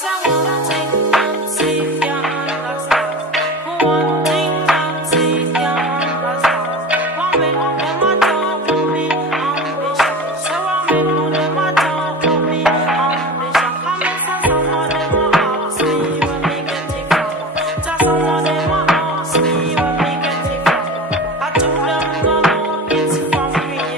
someone